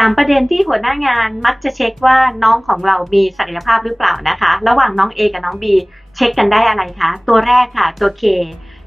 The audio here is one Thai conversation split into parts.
3 ประเด็นที่หัวหน้างานมักจะเช็คว่าน้องของเรามีศักยภาพหรือเปล่านะคะ ระหว่างน้อง A กับน้อง B เช็คกันได้อะไรคะ ตัวแรกค่ะ ตัว K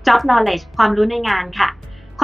job knowledge ความรู้ในงานค่ะ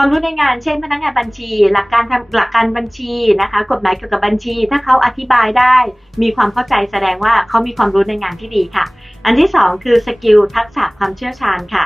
ความรู้ในงานเช่นพนักงานบัญชี หลักการทำหลักการบัญชีนะคะ กฎหมายเกี่ยวกับบัญชี ถ้าเขาอธิบายได้ มีความเข้าใจแสดงว่าเขามีความรู้ในงานที่ดีค่ะ อันที่ 2 คือสกิลทักษะความเชี่ยวชาญค่ะ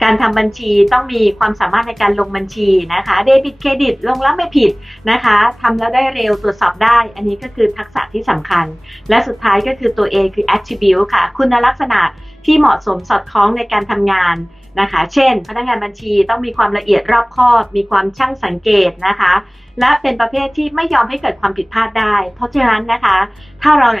การทำบัญชีต้องมีความสามารถในการลงบัญชีนะคะเดบิตเครดิตลงแล้วไม่ผิดนะคะทำแล้วได้เร็วตรวจสอบได้ อันนี้ก็คือทักษะที่สำคัญ และสุดท้ายก็คือตัว A คือ attribute ค่ะ คุณลักษณะที่เหมาะสมสอดคล้องในการทำงาน นะคะ เช่น พนักงานบัญชีต้องมีความละเอียดรอบคอบ มีความช่างสังเกตนะคะ และเป็นประเภทที่ไม่ยอมให้เกิดความผิดพลาดได้ เพราะฉะนั้นนะคะ ถ้าเราอย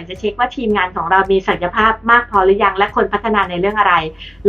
ากจะเช็คว่าทีมงานของเรามีศักยภาพมากพอหรือยังและคนพัฒนาในเรื่องอะไร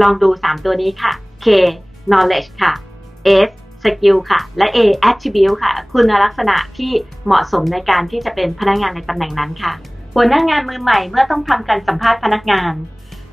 ลองดู 3 ตัวนี้ค่ะ K knowledge ค่ะ S skill ค่ะ และ A attribute ค่ะ คุณลักษณะที่เหมาะสมในการที่จะเป็นพนักงานในตำแหน่งนั้นค่ะหัวหน้างานมือใหม่เมื่อต้องทำการสัมภาษณ์พนักงาน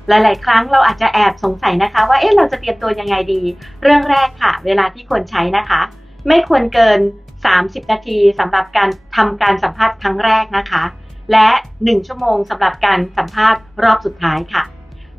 หลาย ๆ ครั้งเราอาจจะแอบสงสัยนะคะว่าเอ๊ะเราจะเตรียมตัวยังไงดี เรื่องแรกค่ะ เวลาที่ควรใช้นะคะ ไม่ควรเกิน 30 นาทีสำหรับการทำการสัมภาษณ์ครั้งแรกนะคะ และ 1 ชั่วโมงสำหรับการสัมภาษณ์รอบสุดท้ายค่ะ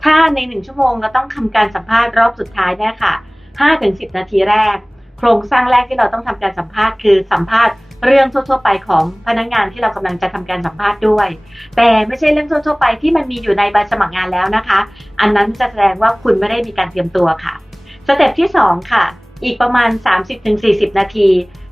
ถ้าใน 1 ชั่วโมงเราต้องทำการสัมภาษณ์รอบสุดท้ายเนี่ยค่ะ5-10 นาทีแรก โครงสร้างแรกที่เราต้องทำการสัมภาษณ์คือสัมภาษณ์ เรื่องทั่ว ๆ ไปของพนักงานที่เรากำลังจะทำการสัมภาษณ์ด้วย แต่ไม่ใช่เรื่องทั่ว ๆ ไปที่มันมีอยู่ในใบสมัครงานแล้วนะคะ อันนั้นจะแสดงว่าคุณไม่ได้มีการเตรียมตัวค่ะ สเต็ปที่ 2 ค่ะ อีกประมาณ 30-40 นาที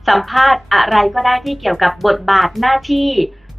สัมภาษณ์อะไรก็ได้ที่เกี่ยวกับบทบาทหน้าที่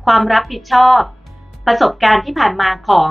ความรับผิดชอบ ประสบการณ์ที่ผ่านมาของ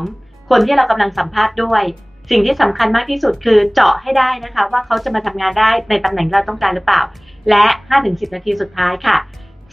คนที่เรากำลังสัมภาษณ์ด้วย สิ่งที่สำคัญมากที่สุดคือเจาะให้ได้นะคะ ว่าเขาจะมาทำงานได้ในตำแหน่งเราต้องการหรือเปล่า และ 5-10 นาทีสุดท้ายค่ะ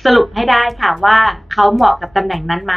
สรุปให้ได้ค่ะว่าเขาเหมาะกับตำแหน่งนั้นไหม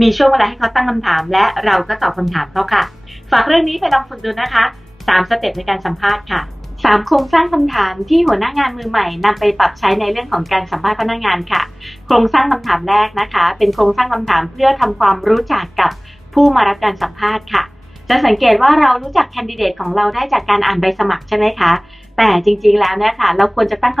มีช่วงเวลาให้เขาตั้งคำถาม และเราก็ตอบคำถามเขาค่ะ ฝากเรื่องนี้ไปลองฝึกดูนะคะ 3 สเต็ปในการสัมภาษณ์ค่ะ 3 โครงสร้างคำถามที่หัวหน้างานมือใหม่นำไปปรับใช้ในเรื่องของการสัมภาษณ์พนักงานค่ะ โครงสร้างคำถามแรกนะคะ เป็นโครงสร้างคำถามเพื่อทำความรู้จักกับผู้มารับการสัมภาษณ์ค่ะ จะสังเกตว่าเรารู้จักแคนดิเดตของเราได้จากการอ่านใบสมัครใช่ไหมคะ แต่จริงๆแล้วเนี่ยค่ะ เราควรจะตั้งค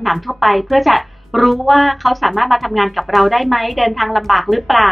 ำถามทั่วไปเพื่อจะ รู้ว่าเขาสามารถมาทำงานกับเราได้ไหมเดินทางลำบากหรือเปล่า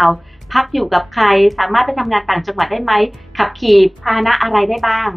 พักอยู่กับใครสามารถไปทำงานต่างจังหวัดได้ไหมขับขี่พาหนะอะไรได้บ้าง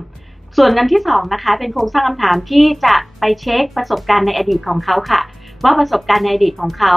ส่วนอันที่สองนะคะเป็นโครงสร้างคำถามที่จะไปเช็คประสบการณ์ในอดีตของเขาค่ะ ว่าประสบการณ์ในอดีตของเขา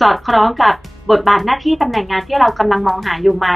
สอดคล้องกับบทบาทหน้าที่ตำแหน่งงานที่เรากำลังมองหาอยู่ไหม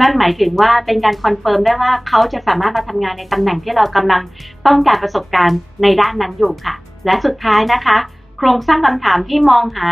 นั่นหมายถึงว่าเป็นการคอนเฟิร์มได้ว่าเขาจะสามารถมาทำงานในตำแหน่งที่เรากำลังต้องการประสบการณ์ในด้านนั้นอยู่ค่ะ และสุดท้ายนะคะ ครงสร้างคำถามที่มองหา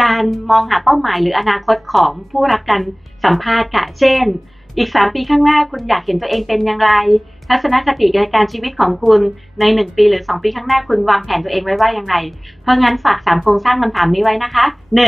การมองหาเป้าหมายหรืออนาคตของผู้รับการสัมภาษณ์ค่ะ เช่น อีก 3 ปีข้างหน้าคุณอยากเห็นตัวเองเป็นอย่างไร ทัศนคติในการชีวิตของคุณใน 1 ปีหรือ 2 ปีข้างหน้าคุณวางแผนตัวเองไว้ว่าอย่างไร เพราะงั้นฝาก 3 โครงสร้างคำถามนี้ไว้นะคะ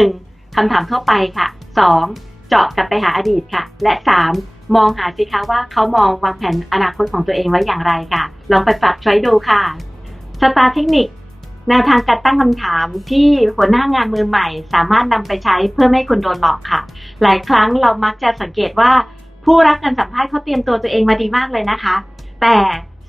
1. คำถามทั่วไปค่ะ 2. เจาะกลับไปหาอดีตค่ะ และ 3. มองหาสิคะว่าเขามองวางแผนอนาคตของตัวเองไว้อย่างไรค่ะ ลองไปปรับใช้ดูค่ะสตาร์เทคนิค แนวทางการตั้งคำถามที่หัวหน้างานมือใหม่ สามารถนำไปใช้เพื่อไม่ให้คุณโดนหลอกค่ะ หลายครั้งเรามักจะสังเกตว่าผู้รับการสัมภาษณ์เขาเตรียมตัวตัวเองมาดีมากเลยนะคะ แต่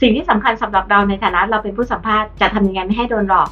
สิ่งที่สำคัญสำหรับเราในฐานะเราเป็นผู้สัมภาษณ์จะทำยังไงไม่ให้โดนหลอก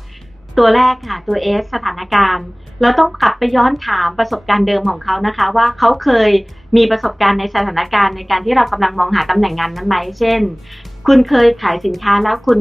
ตัวแรกค่ะตัว S สถานการณ์ เราต้องกลับไปย้อนถามประสบการณ์เดิมของเขานะคะ ว่าเขาเคยมีประสบการณ์ในสถานการณ์ในการที่เรากำลังมองหาตำแหน่งงานนั้นไหมเช่น คุณเคยขายสินค้าแล้วคุณ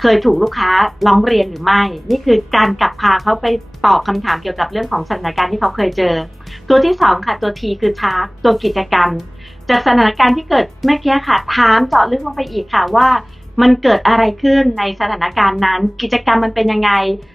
เคยถูกลูกค้าร้องเรียนหรือไม่ นี่คือการกลับพาเขาไปตอบคำถามเกี่ยวกับเรื่องของสถานการณ์ที่เขาเคยเจอ ตัวที่สองค่ะ ตัว T คือทาร์ตัวกิจกรรม จากสถานการณ์ที่เกิดเมื่อกี้ค่ะ ถามเจาะลึกลงไปอีกค่ะว่ามันเกิดอะไรขึ้นในสถานการณ์นั้น กิจกรรมมันเป็นยังไง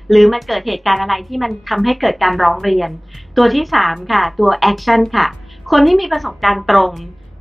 หรือมันเกิดเหตุการณ์อะไรที่มันทำให้เกิดการร้องเรียน ตัวที่สามค่ะ ตัวแอคชั่นค่ะ คนที่มีประสบการณ์ตรง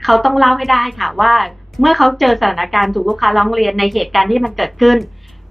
เขาต้องเล่าให้ได้ค่ะว่าเมื่อเขาเจอสถานการณ์ถูกลูกค้าร้องเรียนในเหตุการณ์ที่มันเกิดขึ้น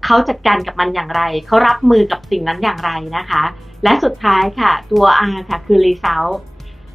เขาจัดการกับมันอย่างไร เขารับมือกับสิ่งนั้นอย่างไรนะคะ และสุดท้ายค่ะ ตัว R ค่ะคือ result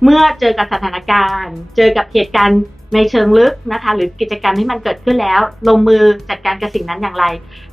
เมื่อเจอกับสถานการณ์ เจอกับเหตุการณ์ในเชิงลึกนะคะ หรือกิจกรรมที่มันเกิดขึ้นแล้ว ลงมือจัดการกับสิ่งนั้นอย่างไร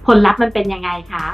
ผลลัพธ์มันเป็นยังไงคะ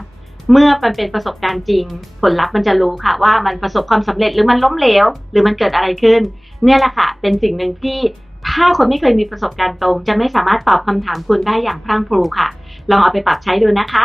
เมื่อมันเป็นประสบการณ์จริง ผลลัพธ์มันจะรู้ค่ะ ว่ามันประสบความสำเร็จหรือมันล้มเหลว หรือมันเกิดอะไรขึ้น เนี่ยแหละค่ะ เป็นสิ่งหนึ่งที่ ถ้าคนไม่เคยมีประสบการณ์ตรง จะไม่สามารถตอบคำถามคุณได้อย่างพรั่งพรูค่ะ ลองเอาไปปรับใช้ดูนะคะ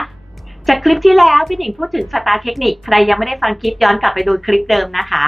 จากคลิปที่แล้วพี่หนิงพูดถึงสตาร์เทคนิคใครยังไม่ได้ฟังคลิปย้อนกลับไปดูคลิปเดิมนะคะ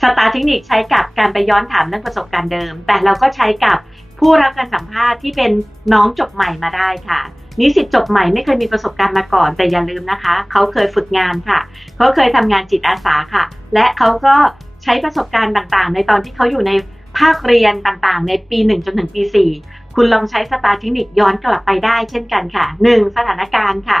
สตาร์เทคนิคใช้กับการไปย้อนถามเรื่องประสบการณ์เดิม แต่เราก็ใช้กับผู้รับการสัมภาษณ์ที่เป็นน้องจบใหม่มาได้ค่ะนิสิตจบใหม่ไม่เคยมีประสบการณ์มาก่อนแต่อย่าลืมนะคะ เขาเคยฝึกงานค่ะ เขาเคยทำงานจิตอาสาค่ะ และเขาก็ใช้ประสบการณ์ต่างๆ ในตอนที่เขาอยู่ใน ภาคเรียนต่างๆ ในปี 1 จนถึงปี 4 คุณลองใช้สตาร์เทคนิคย้อนกลับไปได้เช่นกันค่ะ 1. สถานการณ์ค่ะ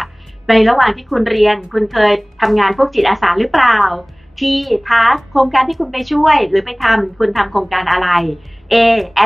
ในระหว่างที่คุณเรียน คุณเคยทำงานพวกจิตอาสาหรือเปล่า ที่ท้าโครงการที่คุณไปช่วย หรือไปทำคุณทำโครงการอะไร A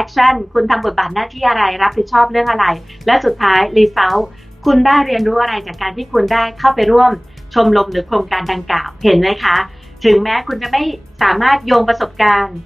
action คุณทำบทบาทหน้าที่อะไร รับผิดชอบเรื่องอะไร และสุดท้าย result คุณได้เรียนรู้อะไรจากการที่คุณได้เข้าไปร่วมชมรมหรือโครงการดังกล่าว เห็นไหมคะ ถึงแม้คุณจะไม่สามารถโยงประสบการณ์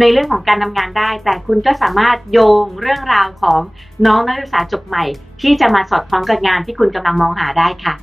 ในเรื่องของการทำงานได้ แต่คุณก็สามารถโยงเรื่องราวของน้องนักศึกษาจบใหม่ ที่จะมาสอดคล้องกับงานที่คุณกำลังมองหาได้ค่ะ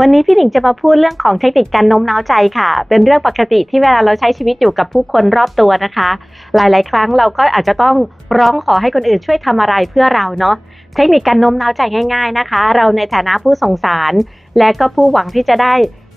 วันนี้พี่หนิงจะมาพูดเรื่องของเทคนิคการโน้มน้าวใจค่ะ เป็นเรื่องปกติที่เวลาเราใช้ชีวิตอยู่กับผู้คนรอบตัวนะคะ หลาย ๆ ครั้งเราก็อาจจะต้องร้องขอให้คนอื่นช่วยทำอะไรเพื่อเราเนาะเทคนิคการโน้มน้าวใจง่าย ๆนะคะ เราในฐานะผู้สงสาร และก็ผู้หวังที่จะได้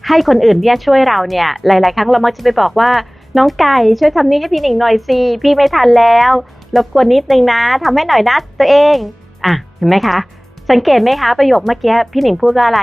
ให้คนอื่นเนี่ยช่วยเราเนี่ยหลาย ๆ ครั้งเรามักจะไปบอกว่า น้องไก่ช่วยทำนี้ให้พี่หนิงหน่อยสิพี่ไม่ทันแล้วรบกวนนิดนึงนะทำให้หน่อยนะตัวเองอะเห็นไหมคะ สังเกตไหมคะประโยคเมื่อกี้พี่หนิงพูดว่าอะไร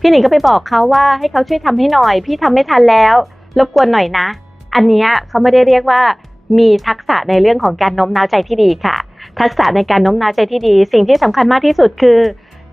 พี่หนิงก็ไปบอกเขาว่าให้เขาช่วยทำให้หน่อย พี่ทำไม่ทันแล้วรบกวนหน่อยนะ อันนี้เขาไม่ได้เรียกว่ามีทักษะในเรื่องของการโน้มน้าวใจที่ดีค่ะ ทักษะในการโน้มน้าวใจที่ดี สิ่งที่สำคัญมากที่สุดคือ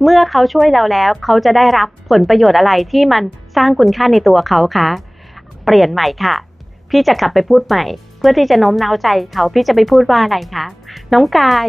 เมื่อเขาช่วยเราแล้ว เขาจะได้รับผลประโยชน์อะไรที่มันสร้างคุณค่าในตัวเขาคะเปลี่ยนใหม่ค่ะ พี่จะกลับไปพูดใหม่ เพื่อที่จะโน้มน้าวใจเขาพี่จะไปพูดว่าอะไรคะน้องกาย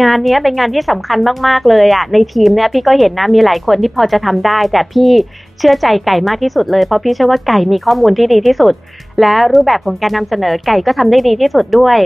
งานนี้เป็นงานที่สำคัญมาก ๆ เลยอะในทีมเนี่ยพี่ก็เห็นนะมีหลายคนที่พอจะทำได้ แต่พี่เชื่อใจไก่มากที่สุดเลยเพราะพี่เชื่อว่าไก่มีข้อมูลที่ดีที่สุด และรูปแบบของการนำเสนอไก่ก็ทำได้ดีที่สุดด้วย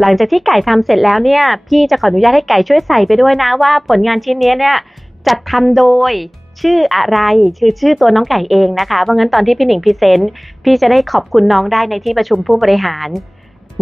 หลังจากที่ไก่ทำเสร็จแล้วเนี่ย พี่จะขออนุญาตให้ไก่ช่วยใส่ไปด้วยนะว่าผลงานชิ้นนี้เนี่ยจัดทำโดย ชื่ออะไรคือชื่อตัวน้องไก่เองนะคะ เพราะงั้นตอนที่พี่หนิงพรีเซนต์พี่จะได้ขอบคุณน้องได้ในที่ประชุมผู้บริหาร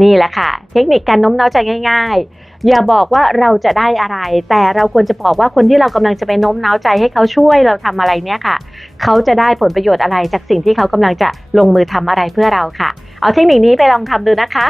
นี่แหละค่ะ เทคนิคการโน้มน้าวใจง่าย ๆ อย่าบอกว่าเราจะได้อะไร แต่เราควรจะบอกว่าคนที่เรากำลังจะไปโน้มน้าวใจให้เขาช่วยเราทำอะไรเนี่ยค่ะ เขาจะได้ผลประโยชน์อะไรจากสิ่งที่เขากำลังจะลงมือทำอะไรเพื่อเราค่ะ เอาเทคนิคนี้ไปลองทำดูนะคะ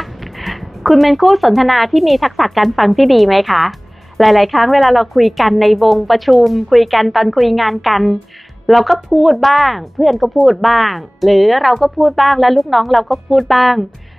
คุณเป็นคู่สนทนาที่มีทักษะการฟังที่ดีไหมคะ หลาย ๆ ครั้งเวลาเราคุยกันในวงประชุม คุยกันตอนคุยงานกัน เราก็พูดบ้าง เพื่อนก็พูดบ้าง หรือเราก็พูดบ้างแล้วลูกน้องเราก็พูดบ้าง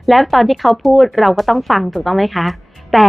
แล้วตอนที่เขาพูดเราก็ต้องฟังถูกต้องไหมคะ แต่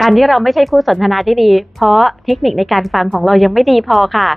การที่เราไม่ใช่คู่สนทนาที่ดี เพราะเทคนิคในการฟังของเรายังไม่ดีพอค่ะ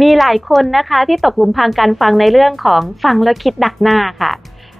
มีหลายคนนะคะที่ตกหลุมพรางการฟังในเรื่องของฟังแล้วคิดดักหน้าค่ะ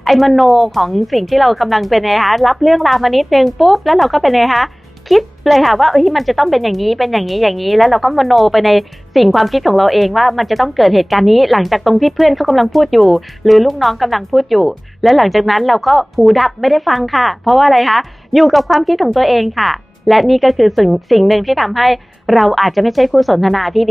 ไอ้มโนของสิ่งที่เรากำลังเป็นไงคะรับเรื่องราวมานิดนึงปุ๊บแล้วเราก็เป็นไงคะ คิดเลยค่ะว่าเอ้ยมันจะต้องเป็นอย่างนี้เป็นอย่างนี้อย่างนี้ แล้วเราก็มโนไปในสิ่งความคิดของเราเองว่ามันจะต้องเกิดเหตุการณ์นี้ หลังจากตรงที่เพื่อนเขากำลังพูดอยู่ หรือลูกน้องกำลังพูดอยู่ แล้วหลังจากนั้นเราก็หูดับไม่ได้ฟังค่ะ เพราะว่าอะไรคะอยู่กับความคิดของตัวเองค่ะ และนี่ก็คือสิ่งสิ่งหนึ่งที่ทำให้เราอาจจะไม่ใช่คู่สนทนาที่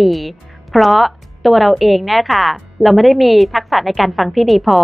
ดี เพราะตัวเราเองเนี่ยค่ะ เราไม่ได้มีทักษะในการฟังที่ดีพอ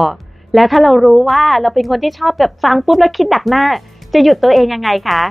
แล้วถ้าเรารู้ว่าเราเป็นคนที่ชอบแบบฟังปุ๊บแล้วคิดดักหน้า จะหยุดตัวเองยังไงคะ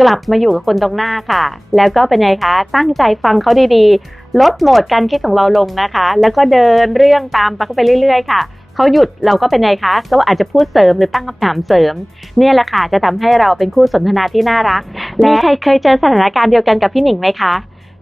กลับมาอยู่กับคนตรงหน้าค่ะ แล้วก็เป็นไงคะ ตั้งใจฟังเขาดีๆ ลดโหมดการคิดของเราลงนะคะ แล้วก็เดินเรื่องตามไปเรื่อยๆ ค่ะเขาหยุดเราก็เป็นไงคะก็อาจจะพูดเสริมหรือตั้งคำถามเสริม เนี่ยแหละค่ะจะทำให้เราเป็นคู่สนทนาที่น่ารัก และใครเคยเจอสถานการณ์เดียวกันกับพี่หนิงไหมคะ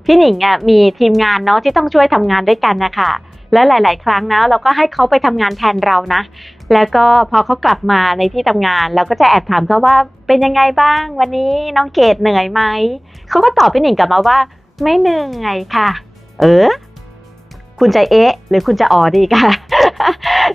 พี่หนิงอะมีทีมงานเนาะที่ต้องช่วยทำงานด้วยกันนะคะ และหลาย ๆ ครั้งนะเราก็ให้เขาไปทำงานแทนเรานะ แล้วก็พอเขากลับมาในที่ทำงาน เราก็จะแอบถามเขาว่าเป็นยังไงบ้าง วันนี้น้องเกดเหนื่อยไหมเขาก็ตอบพี่หนิงกลับมาว่า ไม่เหนื่อยค่ะ เออ คุณจะเอ๊ะ หรือคุณจะอ๋อดีค่ะ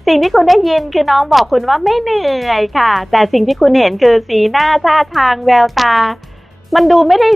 สิ่งที่คุณได้ยินคือน้องบอกคุณว่าไม่เหนื่อยค่ะ แต่สิ่งที่คุณเห็นคือสีหน้าท่าทางแววตา มันดูไม่ได้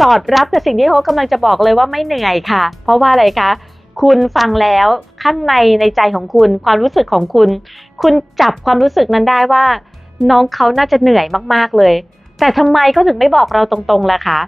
สอดรับกับสิ่งที่เขากำลังจะบอกเลยว่าไม่เหนื่อยค่ะ เพราะว่าอะไรคะ คุณฟังแล้วข้างในในใจของคุณ ความรู้สึกของคุณ คุณจับความรู้สึกนั้นได้ว่า น้องเขาน่าจะเหนื่อยมากๆเลย แต่ทำไมเขาถึงไม่บอกเราตรงๆล่ะคะ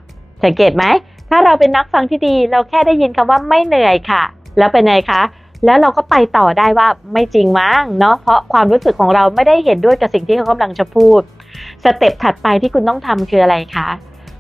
สังเกตไหมถ้าเราเป็นนักฟังที่ดี เราแค่ได้ยินคำว่าไม่เหนื่อยค่ะ แล้วเป็นไงคะแล้วเราก็ไปต่อได้ว่าไม่จริงมั้งเนาะเพราะความรู้สึกของเราไม่ได้เห็นด้วยกับสิ่งที่เขากำลังจะพูด สเต็ปถัดไปที่คุณต้องทำคืออะไรคะ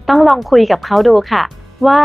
ต้องลองคุยกับเขาดูค่ะ ว่า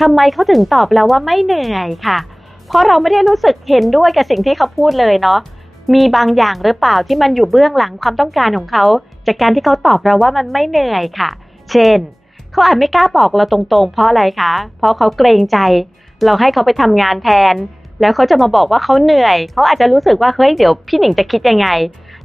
ทำไมเขาถึงตอบเราว่าไม่เหนื่อยค่ะ เพราะเราไม่ได้รู้สึกเห็นด้วยกับสิ่งที่เขาพูดเลยเนาะมีบางอย่างหรือเปล่าที่มันอยู่เบื้องหลังความต้องการของเขา จากการที่เขาตอบเราว่ามันไม่เหนื่อยค่ะ เช่น เขาอาจไม่กล้าบอกเราตรงๆ เพราะอะไรคะ เพราะเขาเกรงใจ เราให้เขาไปทำงานแทน แล้วเขาจะมาบอกว่าเขาเหนื่อย เขาอาจจะรู้สึกว่าเฮ้ยเดี๋ยวพี่หนิงจะคิดยังไง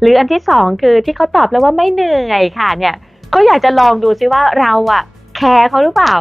หรืออันที่สองคือที่เขาตอบแล้วว่าไม่เหนื่อยค่ะเนี่ยเขาอยากจะลองดูซิว่าเราอะแคร์เขาหรือเปล่า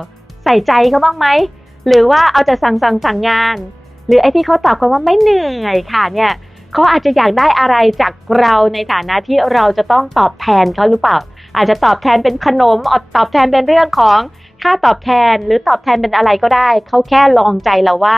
ใส่ใจเขาบ้างไหมหรือว่าเอาแต่สั่งสั่งสั่งงาน หรือไอ้ที่เขาตอบกันว่าไม่เหนื่อยค่ะเนี่ยเขาอาจจะอยากได้อะไรจากเราในฐานะที่เราจะต้องตอบแทนเขาหรือเปล่า อาจจะตอบแทนเป็นขนมอดตอบแทนเป็นเรื่องของค่าตอบแทนหรือตอบแทนเป็นอะไรก็ได้ เขาแค่ลองใจเราว่า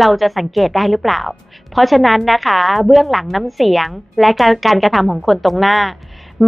เราจะสังเกตได้หรือเปล่า เพราะฉะนั้นนะคะ เบื้องหลังน้ำเสียงและการการกระทำของคนตรงหน้า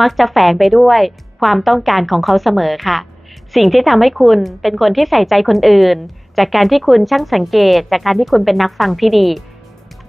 มักจะแฝงไปด้วยความต้องการของเขาเสมอค่ะ สิ่งที่ทำให้คุณเป็นคนที่ใส่ใจคนอื่น จากการที่คุณช่างสังเกต จากการที่คุณเป็นนักฟังที่ดี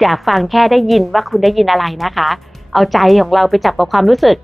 อย่าฟังแค่ได้ยินว่าคุณได้ยินอะไรนะคะ เอาใจของเราไปจับกับความรู้สึก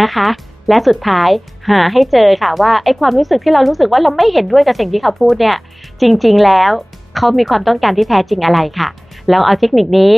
นะคะ และสุดท้ายหาให้เจอค่ะว่าไอ้ความรู้สึกที่เรารู้สึกว่าเราไม่เห็นด้วยกับสิ่งที่เขาพูดเนี่ยจริง ๆ แล้วเขามีความต้องการที่แท้จริงอะไรค่ะลองเอาเทคนิคนี้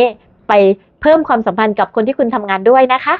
ไปเพิ่มความสัมพันธ์กับคนที่คุณทำงานด้วยนะคะ